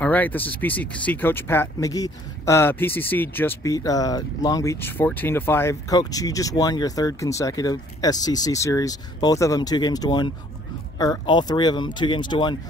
All right, this is PCC coach Pat McGee. Uh, PCC just beat uh, Long Beach 14 to 5. Coach, you just won your third consecutive SCC series. Both of them two games to one, or all three of them two games to one.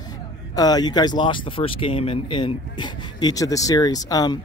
Uh, you guys lost the first game in, in each of the series. Um,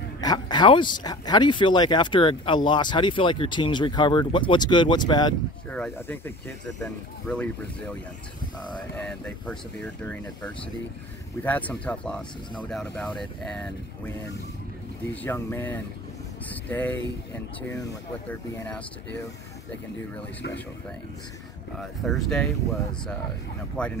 how, how is how do you feel like after a, a, loss? How do you feel like your team's recovered? What, what's good? What's bad? Sure, I, I, think the kids have been really resilient uh, and they persevered during adversity. We've had some tough losses, no doubt about it. And when these young men stay in tune with what they're being asked to do, they can do really special things. Uh, Thursday was, uh, you know, quite an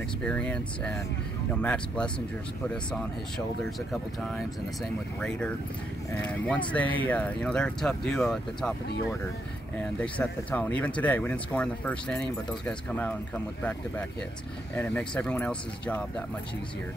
experience, and you know, Max Blessinger's put us on his shoulders a couple times, and the same with Raider. And once they, uh, you know, they're a tough duo at the top of the order, and they set the tone. Even today, we didn't score in the first inning, but those guys come out and come with back-to-back -back hits, and it makes everyone else's job that much easier.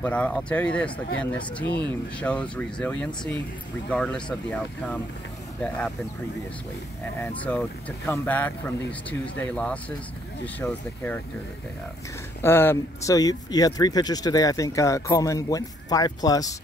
But I'll tell you this, again, this team shows resiliency regardless of the outcome that happened previously. And so to come back from these Tuesday losses just shows the character that they have. Um, so you you had three pitchers today. I think uh, Coleman went five plus,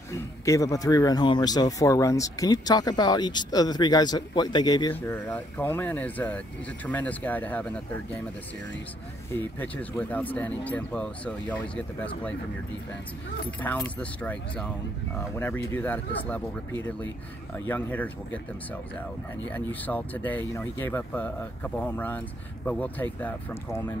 gave up a three run homer, so four runs. Can you talk about each of the three guys what they gave you? Sure. Uh, Coleman is a he's a tremendous guy to have in the third game of the series. He pitches with outstanding tempo, so you always get the best play from your defense. He pounds the strike zone. Uh, whenever you do that at this level repeatedly, uh, young hitters will get themselves out. And you, and you saw today, you know, he gave up a, a couple home runs, but we'll take that from Coleman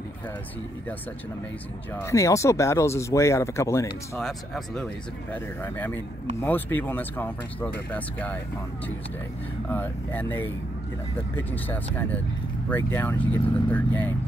because he, he, does such an amazing job. And he also battles his way out of a couple innings. Oh, absolutely. He's a competitor. I mean, I mean, most people in this conference throw their best guy on Tuesday, uh, and they, you know, the pitching staffs kind of break down as you get to the third game.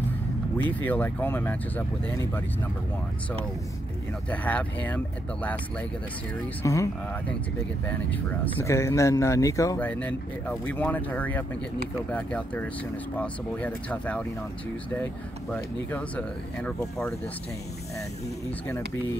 We feel like Coleman matches up with anybody's number one. So you know, to have him at the last leg of the series, mm -hmm. uh, I think it's a big advantage for us. So. Okay, and then uh, Nico? Right, and then uh, we wanted to hurry up and get Nico back out there as soon as possible. We had a tough outing on Tuesday, but Nico's an integral part of this team, and he, he's going to be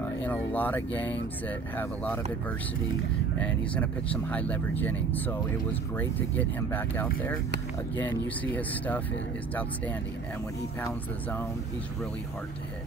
uh, in a lot of games that have a lot of adversity, and he's going to pitch some high leverage innings. So it was great to get him back out there. Again, you see his stuff is, is outstanding, and when he pounds the zone, he's really hard to hit.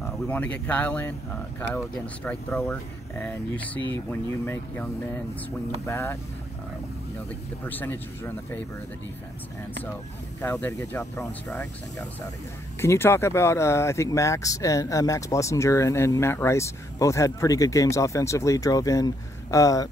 Uh, we want to get Kyle in. Uh, Kyle, again, a strike thrower. And you see when you make young men swing the bat, um, you know, the, the, percentages are in the favor of the defense. And so Kyle did a good job throwing strikes and got us out of here. Can you talk about, uh, I think Max and uh, Max Blessinger and, and, Matt Rice both had pretty good games offensively, drove in uh,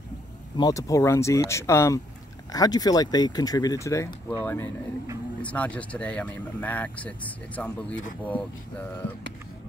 multiple runs each. Right. Um, how do you feel like they contributed today? Well, I mean, it's not just today. I mean, Max, it's it's unbelievable the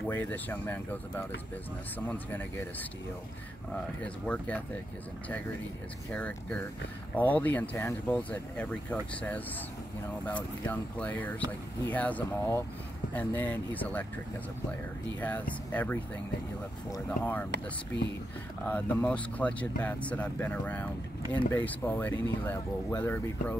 way this young man goes about his business. Someone's going to get a steal. Uh, his work ethic, his integrity, his character, all the intangibles that every coach says, you know, about young players, like he has them all. And then he's electric as a player. He has everything that you look for, the arm, the speed, uh, the most clutch at bats that I've been around in baseball at any level, whether it be pro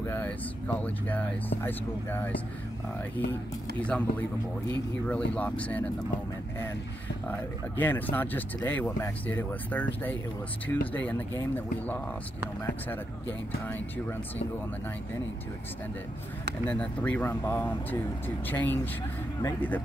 guys, college guys, high school guys. Uh, he he's unbelievable. He, he really locks in in the moment. And uh, again, it's not just today what Max did. It was Thursday. It was Tuesday in the game that we lost. You know, Max had a game tying two-run single in the ninth inning to extend it, and then a three-run bomb to to change maybe the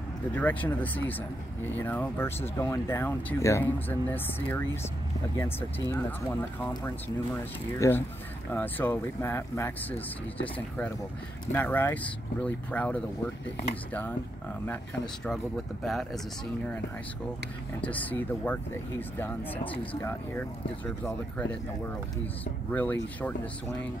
the direction of the season, you know, versus going down two yeah. games in this series against a team that's won the conference numerous years. Yeah. Uh, so Matt, Max is he's just incredible. Matt Rice, really proud of the work that he's done. Uh, Matt kind of struggled with the bat as a senior in high school, and to see the work that he's done since he's got here deserves all the credit in the world. He's really shortened his swing.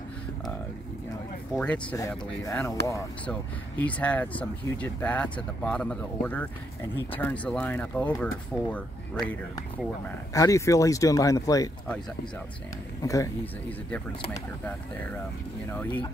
Uh, you know, four hits today, I believe, and a walk. So he's had some huge at bats at the bottom of the order, and he turns the lineup over for Raider, for Max. How do you feel he's doing behind the plate? Oh, he's, he's outstanding. Okay. He's a, he's a difference maker back there. Um, you know, he,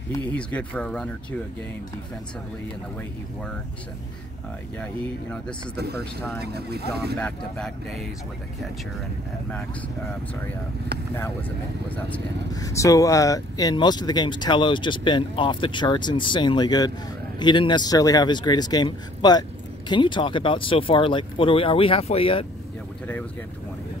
he he's good for a run or two a game defensively and the way he works. And uh, yeah, he you know this is the first time that we've gone back-to-back days with a catcher, and, and Max, uh, I'm sorry, uh, Matt was was outstanding. So uh, in most of the games, Tello's just been off the charts, insanely good. Right. He didn't necessarily have his greatest game, but can you talk about so far? Like, what are we? Are we halfway yet? Yeah, well, today was game 20.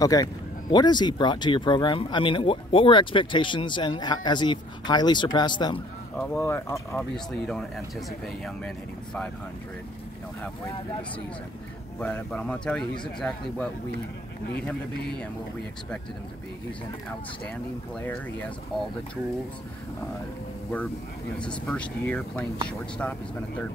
Okay. What has he brought to your program? I mean, what, what were expectations, and has he highly surpassed them? Uh, well, obviously, you don't anticipate young men hitting 500, you know, halfway through the season. but but I'm gonna tell you, he's exactly what we need him to be and what we expected him to be. He's an outstanding player. He has all the tools. Uh, we're you know, it's his first year playing shortstop. He's been a third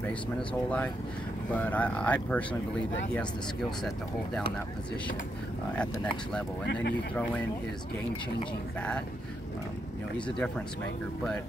baseman his whole life, but I, I personally believe that he has the skill set to hold down that position uh, at the next level. And then you throw in his game-changing bat. Um, you know, he's a difference maker. But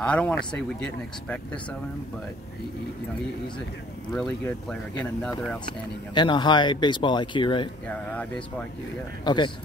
I don't want to say we didn't expect this of him, but he, he, you know, he, he's a really good player. Again, another outstanding young. And a high baseball IQ, right? Yeah, high baseball IQ. Yeah. Okay. Just,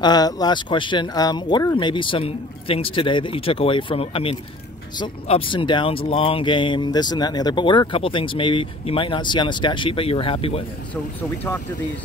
uh, last question. Um, what are maybe some things today that you took away from? I mean, so ups and downs, long game, this and that and the other. But what are a couple things maybe you might not see on the stat sheet, but you were happy with? Yeah. So, so we talked to these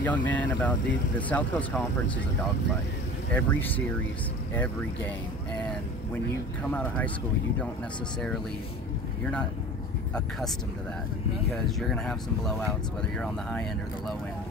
young men about the the South Coast Conference is a dogfight. Every series, every game, and when you come out of high school, you don't necessarily, you're not accustomed to that because you're going to have some blowouts, whether you're on the high end or the low end.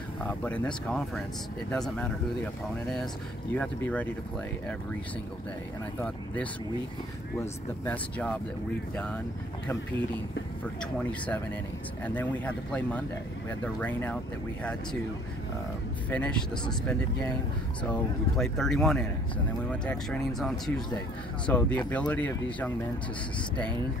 Uh, but in this conference, it doesn't matter who the opponent is. You have to be ready to play every single day. And I thought this week was the best job that we've done competing for 27 innings. And then we had to play Monday. We had the rain out that we had to uh, finish the suspended game. So we played 31 innings. And then we went to extra innings on Tuesday. So the ability of these young men to sustain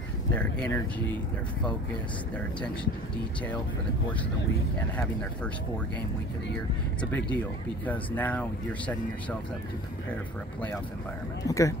their energy, their focus, their attention to detail for the course of the week and having their first four game week of the year, it's a big deal because now you're setting yourself up to prepare for a playoff environment. Okay.